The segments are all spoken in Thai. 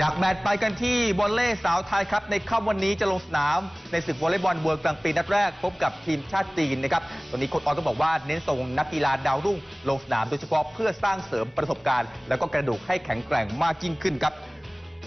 จากแมตช์ไปกันที่วอลเล่สาวไทยครับ ในค่ำวันนี้จะลงสนาม ในศึกวอลเลย์บอลเวิร์กลางปีนัดแรก พบกับทีมชาติจีนนะครับตอนนี้โค้ชออสก็บอกว่าเน้นส่งนักกีฬาดาวรุ่ง ลงสนามโดยเฉพาะเพื่อสร้างเสริมประสบการณ์ แล้วก็กระดูกให้แข็งแกร่งมากยิ่งขึ้นครับ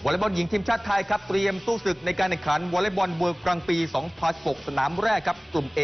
วอลเลย์บอลหญิงทีมชาติไทยครับเตรียมสู้ศึกในการแข่งขันวอลเลย์บอลเวิร์กลางปี 2016 สนามแรกครับกลุ่ม A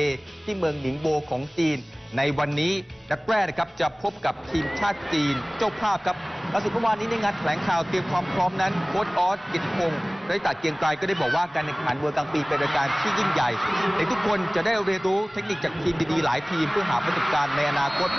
ที่เมืองหนิงโบของจีน ในวันนี้นัดแรกนะครับจะพบกับทีมชาติจีนเจ้าภาพครับ ล่าสุดเมื่อวานนี้ในงานแถลงข่าวเตรียมความพร้อมนั้นโค้ชออสกิตพงศ์ได้ตัดเกียงไกรก็ได้บอกว่าการแข่งขันเวิร์กลางปีเป็นรายการที่ยิ่งใหญ่เด็กทุกคนจะได้เรียนรู้เทคนิคจากทีมดีๆหลายทีม เพื่อหาประสบการณ์ในอนาคต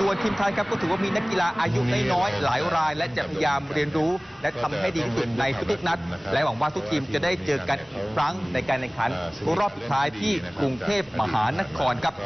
ตัวทีมไทยครับก็ถือว่ามีนักกีฬาอายุน้อยๆหลายราย และจะพยายามเรียนรู้ และทำให้ดีที่สุดในทุกๆนัด และหวังว่าทุกทีมจะได้เจอกันอีกครั้งในการแข่งขันรอบสุดท้ายที่กรุงเทพมหานครครับ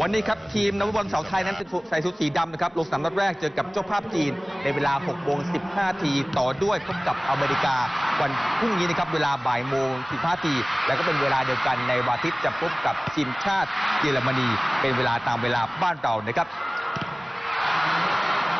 วันนี้ครับทีมนักบอลสาวไทยนั้นใส่ชุดสีดำนะครับลงสนามนัดแรกเจอกับเจ้าภาพจีน ในเวลา6โมง15ทีต่อด้วยพบกับอเมริกา วันพรุ่งนี้นะครับเวลาบ่ายโมง15ทีแล้วก็เป็นเวลาเดียวกันในวันอาทิตย์จะพบกับทีมชาติเยอรมนี เป็นเวลาตามเวลาบ้านเรานะครับ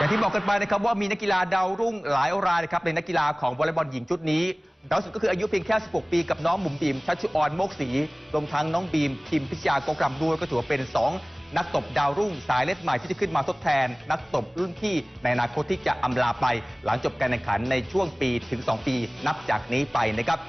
อย่างที่บอกกันไปนะครับว่ามีนักกีฬาดาวรุ่งหลายรายนะครับในนักกีฬาของวอลเลย์บอลหญิงชุดนี้ดาวสุดก็คืออายุเพียงแค่ 16 ปีกับน้องบุ๋มบีมชัชชุออนโมกศรีรวมทั้งน้องบีมทีมพิชยากกรำด้วยก็ถือว่าเป็น 2 นักตบดาวรุ่งสายเลือดใหม่ที่จะขึ้นมาทดแทน นักตบรุ่นพี่ในอนาคตที่จะอำลาไป หลังจบการแข่งขันในช่วงปีถึง 2 ปี นับจากนี้ไปนะครับ